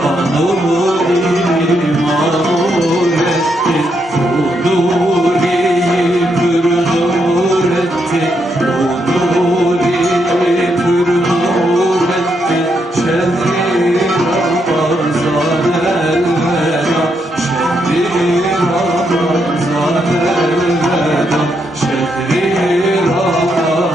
canımı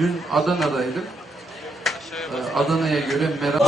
dün Adana'daydım. Ee, Adana'ya göre merak...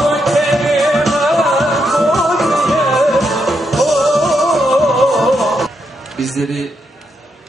Bizleri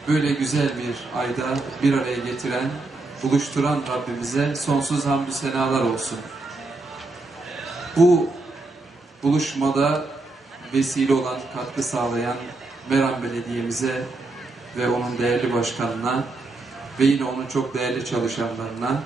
böyle güzel bir ayda bir araya getiren, buluşturan Rabbimize sonsuz hamdü senalar olsun. Bu buluşmada vesile olan, katkı sağlayan Meram Belediye'mize ve onun değerli başkanına ve yine onun çok değerli çalışanlarına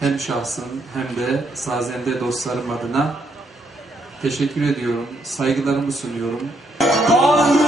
hem şahsım hem de sazende dostlarım adına teşekkür ediyorum, saygılarımı sunuyorum. Ah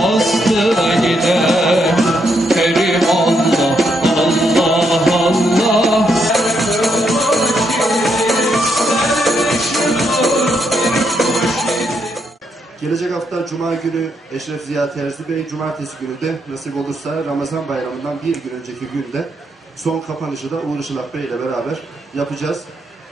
Hafta Cuma günü Eşref Ziya Terzi Bey, Cumartesi günü de nasip olursa Ramazan bayramından bir gün önceki günde son kapanışı da Uğur Işılak Bey ile beraber yapacağız.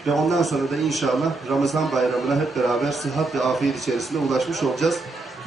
Ve ondan sonra da inşallah Ramazan bayramına hep beraber sıhhat ve afiyet içerisinde ulaşmış olacağız.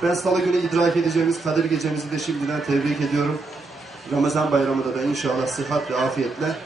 Ben salı günü idrak edeceğimiz Kadir Gecemizi de şimdiden tebrik ediyorum. Ramazan bayramında da inşallah sıhhat ve afiyetle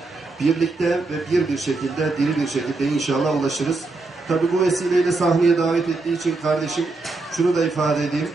birlikte ve bir bir şekilde, diri bir şekilde inşallah ulaşırız. Tabi bu vesileyle sahneye davet ettiği için kardeşim şunu da ifade edeyim.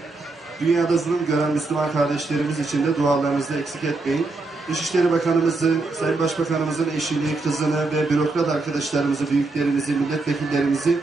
Dünyada zulüm gören Müslüman kardeşlerimiz için de dualarınızı eksik etmeyin. Dışişleri Bakanımızı, Sayın Başbakanımızın eşini, kızını ve bürokrat arkadaşlarımızı, büyüklerimizi, milletvekillerimizi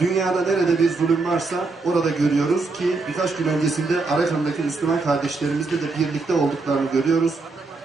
Dünyada nerede bir zulüm varsa orada görüyoruz ki birkaç gün öncesinde Arakan'daki Müslüman kardeşlerimizle de birlikte olduklarını görüyoruz.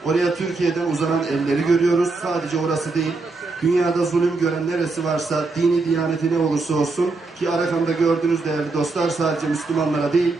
Oraya Türkiye'den uzanan elleri görüyoruz. Sadece orası değil. Dünyada zulüm gören neresi varsa dini diyaneti ne olursa olsun ki Arakan'da gördüğünüz değerli dostlar sadece Müslümanlara değil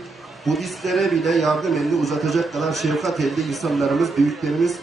Budistlere bile yardım elini uzatacak kadar şefkat elde insanlarımız, büyüklerimiz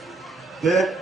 ve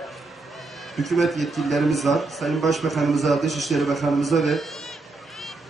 hükümet yetkililerimiz var. Sayın Başbakanımıza, Dışişleri Bakanımıza ve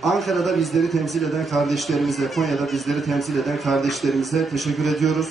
Ankara'da bizleri temsil eden kardeşlerimize, Konya'da bizleri temsil eden kardeşlerimize teşekkür ediyoruz.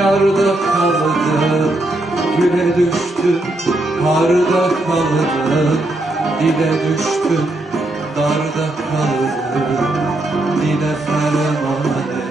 Yarda kaldım Güle düştüm harda kaldım Dile düştüm darda kaldım Dile fermane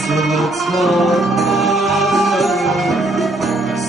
sultanım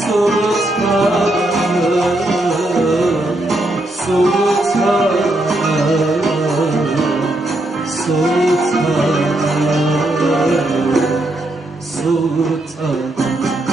Sultanım Sultanım Sultanım Sultan